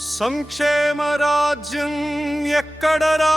సంక్షేమ రాజ్యం ఎక్కడరా?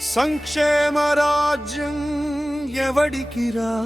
సంక్షేమ రాజ్యం ఎవడికిరా?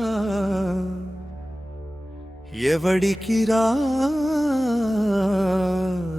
ఎవడికిరా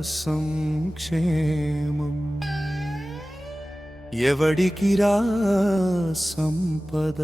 సంక్షేమం? ఎవడికిరా సంపద?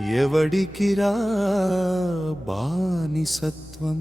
ఎవడికిరా బానిసత్వం?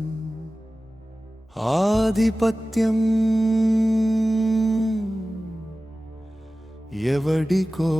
ఆధిపత్యం? ఎవడికో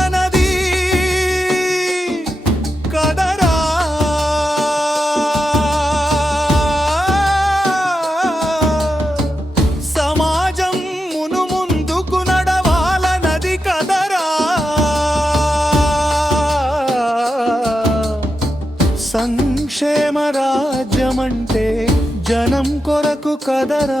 కొరకు కదరా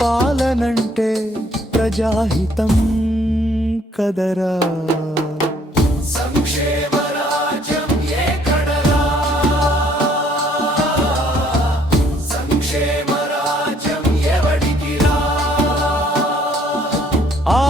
పాలనంటే ప్రజాహితం కదరా. సంక్షేమ రాజ్యం ఎక్కడరా సంక్షేమ రాజ్యం ఎవడికిరా ఆ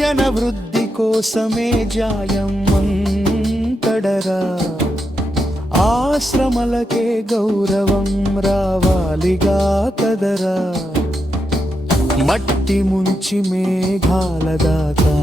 జన వృద్ధి కోసమే జాయం అంతడరా ఆశ్రమలకే గౌరవం రావాలిగా కదరా. మట్టి ముంచి మేఘాల దాకా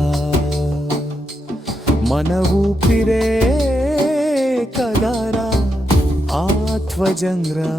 మన ఊపిరే కదరా. ఆత్వజంగ్రా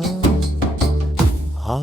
ఆ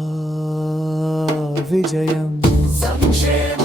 విజయం. సంక్షేమ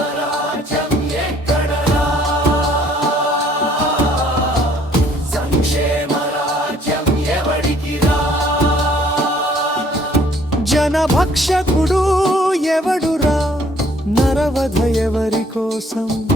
భక్షకుడు ఎవడురా? నరవధ ఎవరి కోసం?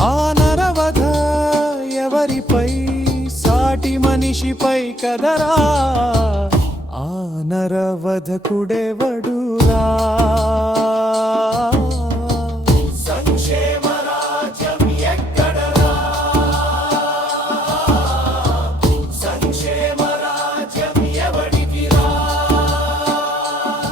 ఆ నరవధ ఎవరిపై? సాటి మనిషిపై కదరా? ఆ నరవధకుడెవడురా?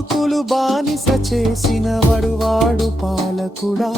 బతుకులు బానిస చేసిన వడువాడు పాలకుడా.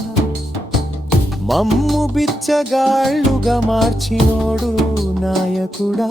మమ్ము బిచ్చగాళ్ళుగా మార్చినోడు నాయకుడా.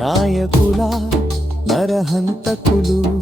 నాయకులా నరహంతకులు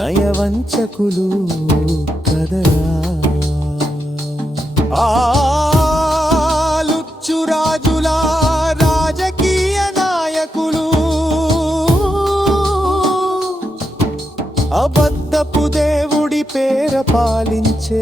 నయవంచకులు కదరా. ఆ పేర పాలించే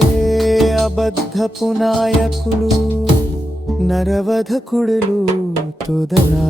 అబద్ధపు నాయకులు నరవధకుడులు తుదరా.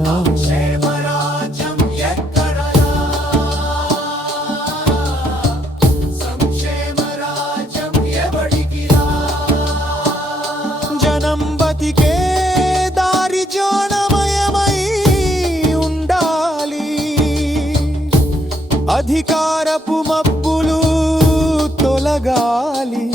వెలగాలి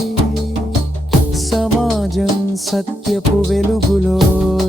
సమాజం సత్యపు వెలుగులో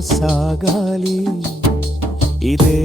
సాగాలి. ఇదే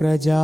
ప్రజా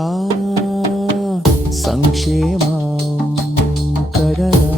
సంక్షేమం కదరా.